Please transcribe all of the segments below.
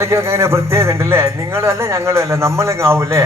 ഇടയ്ക്കൊക്കെ അങ്ങനെ പ്രത്യേകത ഉണ്ടല്ലേ? നിങ്ങളും അല്ല ഞങ്ങളും അല്ല? നമ്മളും ആവൂലേ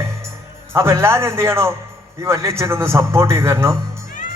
അപ്പൊ എല്ലാരും എന്ത് ചെയ്യണോ? ഈ വല്യച്ഛനൊന്ന് സപ്പോർട്ട് ചെയ്ത് തരണം.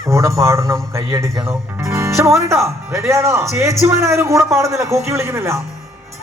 കൂടെ പാടണം കൈയടിക്കണം. പക്ഷെ മോനിട്ടാ റെഡിയാണോ ചേച്ചിമാരും കൂടെ പാടുന്നില്ല കൂക്കി വിളിക്കുന്നില്ല.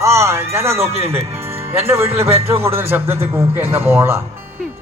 ആ ഞാനത് നോക്കിയിട്ടുണ്ട്. എന്റെ വീട്ടിൽ ഇപ്പൊ ഏറ്റവും കൂടുതൽ ശബ്ദത്തിൽ കൂക്കി എന്റെ മോളാ.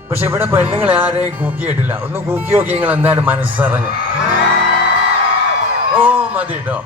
പക്ഷെ ഇവിടെ പെണ്ണുങ്ങളെ ആരെയും കൂക്കി ഇട്ടില്ല ഒന്ന് കൂക്കി നോക്കി നിങ്ങൾ എന്തായാലും മനസ്സറിഞ്ഞ്. ഓ മതി കേട്ടോ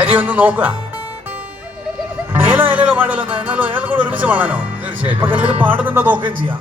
ഹരി ഒന്ന് നോക്കുക. ഏലോ ഏലോ പാടില്ല എന്നാലോ ഏലോ കൂടെ ഒരുമിച്ച് പാടാനോ അപ്പൊ എല്ലാവരും പാടുന്നുണ്ടോ നോക്കുകയും ചെയ്യാം.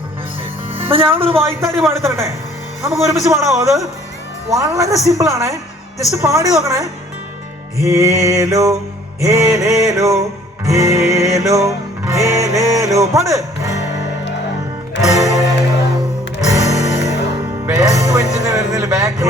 അപ്പൊ ഞാനൊരു വായിത്താരി പാടി തരട്ടെ? നമുക്ക് ഒരുമിച്ച് പാടാവോ? അത് വളരെ സിമ്പിൾ ആണേ. ജസ്റ്റ് പാടി നോക്കണേ. ഹേലോ ഏലേലോ ഹേലോ ഏലേലോ പാട്. ബാക്ക് വെച്ചിട്ട് വരുന്നില്ല ബാക്ക്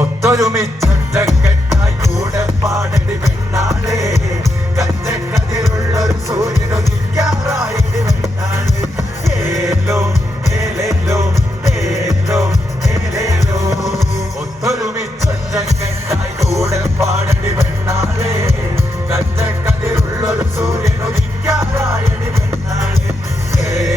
ഒത്തൊരുമിച്ച